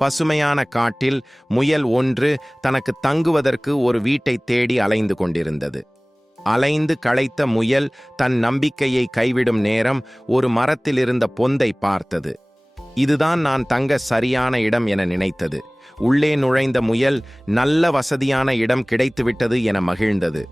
பசுமையான காட்டில் முயல் ஒன்று தனக்கு தங்குவதற்கு ஒரு வீட்டை தேடி அலைந்து கொண்டிருந்தது. அலைந்து களைத்த முயல் தன் நம்பிக்கையை கைவிடும் நேரம் ஒரு மரத்தில் இருந்த பொந்தை பார்த்தது. இதுதான் நான் தங்க சரியான இடம் என நினைத்தது. உள்ளே நுழைந்த முயல் நல்ல வசதியான இடம் கிடைத்துவிட்டது என மகிழ்ந்தது.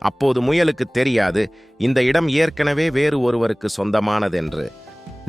அப்போது முயலுக்கு தெரியாது இந்த இடம் ஏற்கனவே வேறு ஒருவருக்கு சொந்தமானதென்று.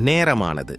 நேரமானது.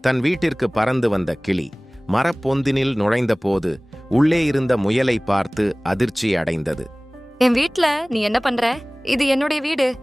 தன் வீட்டிற்கு பறந்து வந்த கிளி. மரப்பொந்தினில் நுழைந்தபோது உள்ளே இருந்த முயலை பார்த்து அதிர்ச்சி அடைந்தது. என் வீட்ல நீ என்ன பண்ற? இது என்னுடைய வீடு.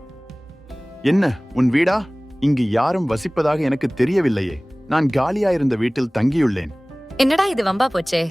என்ன உன் வீடா? இங்கு யாரும் வசிப்பதாக எனக்கு தெரியவில்லையே. நான் காலியா இருந்த வீட்டில் தங்கியுள்ளேன். என்னடா இது வம்பா போச்சே?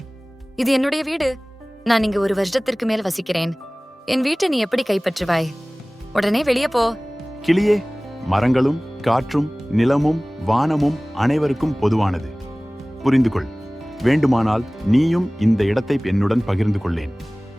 இது என்னுடைய வீடு. நான் இங்க ஒரு வருஷத்திற்கு மேல் வசிக்கிறேன். என் வீட்டை நீ எப்படி கைப்பற்றுவாய்? உடனே வெளியே போ. கிளியே மரங்களும் காற்றும் நிலமும் வானமும் அனைவருக்கும் பொதுவானது. புரிந்து கொள் வேண்டுமானால் நீயும் இந்த இடத்தை என்னுடன் பகிர்ந்து கொள்ளேன்.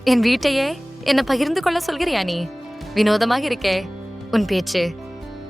என் வீட்டையே என்ன பகிர்ந்து கொள்ள சொல்கிறியா நீ? வினோதமாக இருக்கே உன் பேச்சு.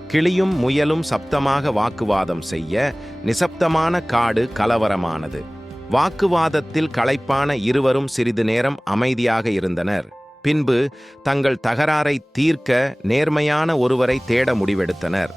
கிளியும் முயலும் சப்தமாக வாக்குவாதம் செய்ய நிசப்தமான காடு கலவரமானது. வாக்குவாதத்தில் களைப்பான இருவரும் சிறிது நேரம் அமைதியாக இருந்தனர். பின்பு தங்கள் தகராறை தீர்க்க நேர்மையான ஒருவரை தேட முடிவெடுத்தனர்.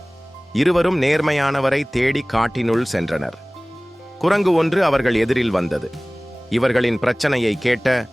இருவரும் நேர்மையானவரை தேடி காட்டினுள் சென்றனர். குரங்கு ஒன்று அவர்கள் எதிரில் வந்தது. இவர்களின் பிரச்சனையை கேட்ட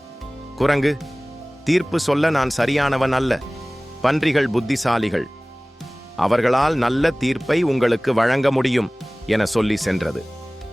குரங்கு தீர்ப்பு சொல்ல நான் சரியானவன் அல்ல. பன்றிகள் புத்திசாலிகள். அவர்களால் நல்ல தீர்ப்பை உங்களுக்கு வழங்க முடியும் என சொல்லி சென்றது.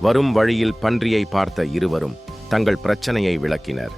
வரும் வழியில் பன்றியை பார்த்த இருவரும் தங்கள் பிரச்சனையை விளக்கினர்.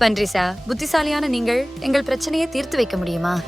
பன்றிசா புத்திசாலியான நீங்கள் எங்கள் பிரச்சனையை தீர்த்து வைக்க முடியுமா?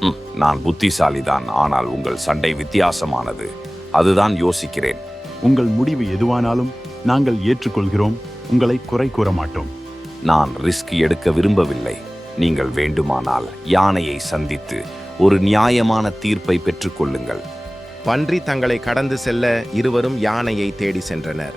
ம், நான் புத்திசாலிதான். ஆனால் உங்கள் சண்டை வித்தியாசமானது. அதுதான் யோசிக்கிறேன். உங்கள் முடிவு எதுவானாலும் நாங்கள் ஏற்றுக்கொள்கிறோம். உங்களை குறை கூற மாட்டோம். நான் ரிஸ்க் எடுக்க விரும்பவில்லை. நீங்கள் வேண்டுமானால் யானையை சந்தித்து ஒரு நியாயமான தீர்ப்பை பெற்றுக்கொள்ளுங்கள் பன்றி தங்களை கடந்து செல்ல இருவரும் யானையை தேடி சென்றனர்.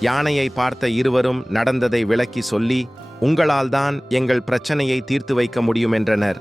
யானையை பார்த்த இருவரும் நடந்ததை விளக்கி சொல்லி உங்களால் தான் எங்கள் பிரச்சனையை தீர்த்து வைக்க முடியும் என்றனர்.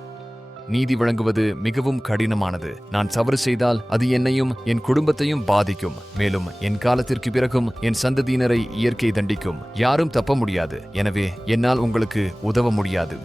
நீதி வழங்குவது மிகவும் கடினமானது. நான் தவறு செய்தால் அது என்னையும் என் குடும்பத்தையும் பாதிக்கும். மேலும் என் காலத்திற்கு பிறகும் என் சந்ததியினரை இயற்கை தண்டிக்கும். யாரும் தப்ப முடியாது. எனவே என்னால் உங்களுக்கு உதவ முடியாது.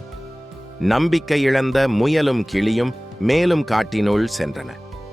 நம்பிக்கை இழந்த முயலும் கிளியும் மேலும் காட்டினுள் சென்றன.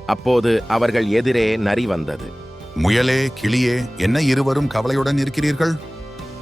அப்போது அவர்கள் எதிரே நரி வந்தது. முயலே கிளியே என்ன இருவரும் கவலையுடன் இருக்கிறீர்கள்?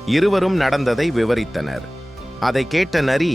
இருவரும் நடந்ததை விவரித்தனர். அதை கேட்ட நரி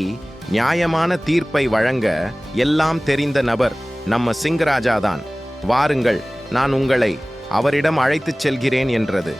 நியாயமான தீர்ப்பை வழங்க எல்லாம் தெரிந்த நபர் நம்ம சிங்கராஜாதான். வாருங்கள் நான் உங்களை அவரிடம் அழைத்துச் செல்கிறேன் என்றது.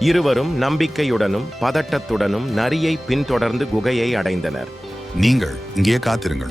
இருவரும் நம்பிக்கையுடனும் பதட்டத்துடனும் நரியை பின்தொடர்ந்து குகையை அடைந்தனர். நீங்கள் இங்கேயே காத்திருங்கள்.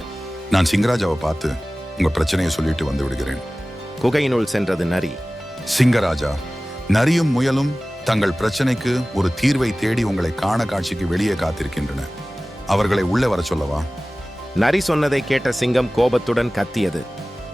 நான் சிங்கராஜாவை பார்த்து உங்க பிரச்சனையை சொல்லிட்டு வந்து விடுகிறேன். குகையினுள் சென்றது நரி. சிங்கராஜா நரியும் முயலும் தங்கள் பிரச்சனைக்கு ஒரு தீர்வை தேடி உங்களை காண காட்சிக்கு வெளியே காத்திருக்கின்றன. அவர்களை உள்ளே வர சொல்லவா? நரி சொன்னதை கேட்ட சிங்கம் கோபத்துடன் கத்தியது.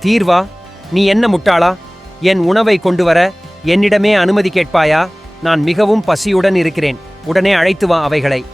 தீர்வா நீ என்ன முட்டாளா? என் உணவை கொண்டு வர என்னிடமே அனுமதி கேட்பாயா? நான் மிகவும் பசியுடன் இருக்கிறேன். உடனே அழைத்து வா அவைகளை.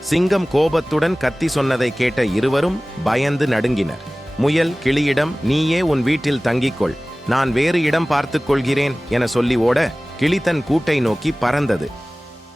சிங்கம் கோபத்துடன் கத்தி சொன்னதை கேட்ட இருவரும் பயந்து நடுங்கினர். முயல் கிளியிடம் நீயே உன் வீட்டில் தங்கிக்கொள். நான் வேறு இடம் பார்த்துக் கொள்கிறேன் என சொல்லி ஓட கிளி தன் கூட்டை நோக்கி பறந்தது.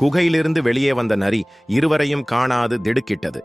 குகையிலிருந்து வெளியே வந்த நரி இருவரையும் காணாது திடுக்கிட்டது.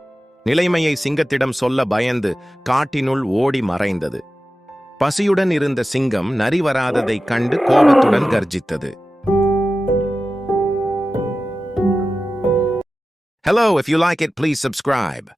நிலைமையை சிங்கத்திடம் சொல்ல பயந்து காட்டினுள் ஓடி மறைந்தது. பசியுடன் இருந்த சிங்கம் நரி வராததைக் கண்டு கோபத்துடன் கர்ஜித்தது. Hello if you like it please subscribe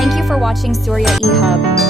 Thank you for watching Surya eHub.